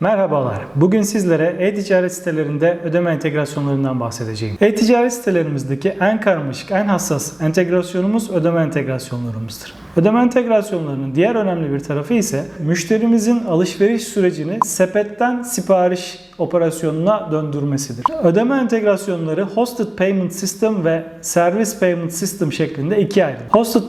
Merhabalar. Bugün sizlere e-ticaret sitelerinde ödeme entegrasyonlarından bahsedeceğim. E-ticaret sitelerimizdeki en karmaşık, en hassas entegrasyonumuz ödeme entegrasyonlarımızdır. Ödeme entegrasyonlarının diğer önemli bir tarafı ise müşterimizin alışveriş sürecini sepetten sipariş operasyonuna döndürmesidir. Ödeme entegrasyonları Hosted Payment System ve Service Payment System şeklinde ikiye ayrılır. Hosted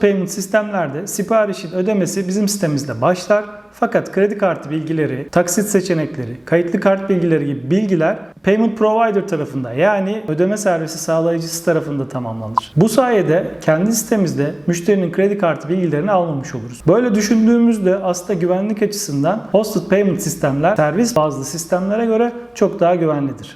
Payment sistemlerde siparişin ödemesi bizim sitemizde başlar fakat kredi kartı bilgileri, taksit seçenekleri, kayıtlı kart bilgileri gibi bilgiler Payment Provider tarafında yani ödeme servisi sağlayıcısı tarafında tamamlanır. Bu sayede kendi sitemizde müşterinin kredi kartı bilgilerini almamış oluruz. Böyle düşündüğümüzde aslında güvenlik açısından Hosted Payment sistemler servis bazlı sistemlere göre çok daha güvenlidir.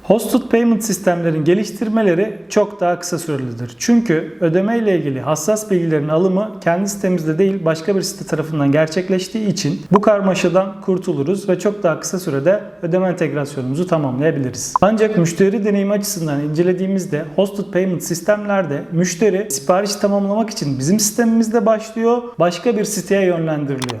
Hosted Payment sistemlerin geliştirmeleri çok daha kısa sürelidir. Çünkü ödeme ile ilgili hassas bilgilerin alımı kendi sitemizde değil başka bir site tarafından gerçekleştiği için bu karmaşadan kurtuluruz ve çok daha kısa sürede ödeme entegrasyonumuzu tamamlayabiliriz. Ancak müşteri deneyimi açısından incelediğimizde Hosted Payment sistemlerde müşteri sipariş tamamlamak için bizim sistemimizde başlıyor, başka bir siteye yönlendiriliyor.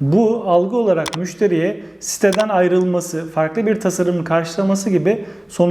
Bu algı olarak müşteriye siteden ayrılması, farklı bir tasarımı karşılaması gibi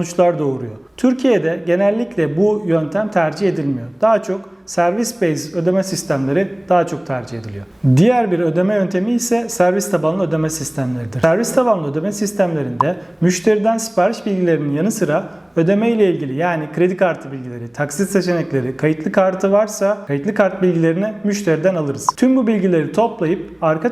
sonuçlar doğuruyor. Türkiye'de genellikle bu yöntem tercih edilmiyor. Daha çok servis based ödeme sistemleri daha çok tercih ediliyor. Diğer bir ödeme yöntemi ise servis tabanlı ödeme sistemleridir. Servis tabanlı ödeme sistemlerinde müşteriden sipariş bilgilerinin yanı sıra ödeme ile ilgili yani kredi kartı bilgileri, taksit seçenekleri, kayıtlı kartı varsa kayıtlı kart bilgilerini müşteriden alırız. Tüm bu bilgileri toplayıp arka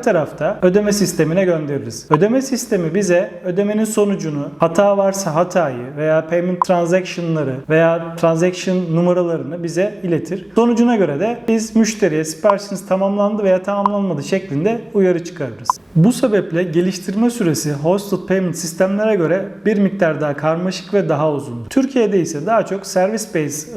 tarafta ödeme sistemine göndeririz. Ödeme sistemi bize ödemenin sonucunu, hata varsa hatayı veya payment transaction'ları veya transaction numaralarını bize iletir. Sonucuna göre de biz müşteriye siparişiniz tamamlandı veya tamamlanmadı şeklinde uyarı çıkarırız. Bu sebeple geliştirme süresi hosted payment sistemlere göre bir miktar daha karmaşık ve daha uzun. Türkiye'de ise daha çok service based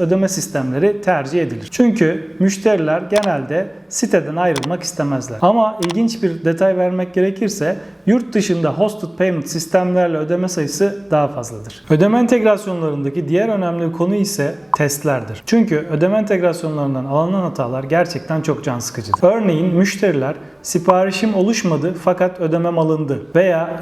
ödeme sistemleri tercih edilir. Çünkü müşteriler genelde siteden ayrılmak istemezler. Ama ilginç bir detay vermek gerekirse yurt dışında hosted payment sistemlerle ödeme sayısı daha fazladır. Ödeme entegrasyonlarındaki diğer önemli konu ise testlerdir. Çünkü ödeme entegrasyonlarından alınan hatalar gerçekten çok can sıkıcıdır. Örneğin müşteriler siparişim oluşmadı fakat ödemem alındı veya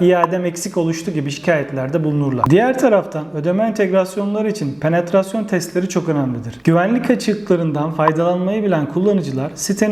iadem eksik oluştu gibi şikayetlerde bulunurlar. Diğer taraftan ödeme entegrasyonları için penetrasyon testleri çok önemlidir. Güvenlik açıklarından faydalanmayı bilen kullanıcılar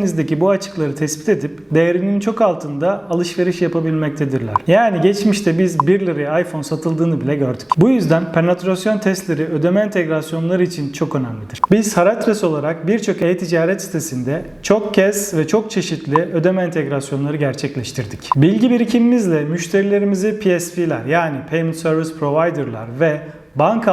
sitenizdeki bu açıkları tespit edip değerinin çok altında alışveriş yapabilmektedirler. Yani geçmişte biz 1 liraya iPhone satıldığını bile gördük. Bu yüzden penetrasyon testleri ödeme entegrasyonları için çok önemlidir. Biz Haratres olarak birçok e-ticaret sitesinde çok kez ve çok çeşitli ödeme entegrasyonları gerçekleştirdik. Bilgi birikimimizle müşterilerimizi PSP'ler yani Payment Service Provider'lar ve banka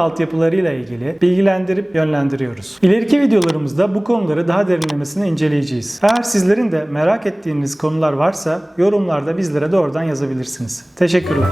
altyapılarıyla ilgili bilgilendirip yönlendiriyoruz. İleriki videolarımızda bu konuları daha derinlemesine inceleyeceğiz. Eğer sizlerin de merak ettiğiniz konular varsa yorumlarda bizlere doğrudan yazabilirsiniz. Teşekkürler.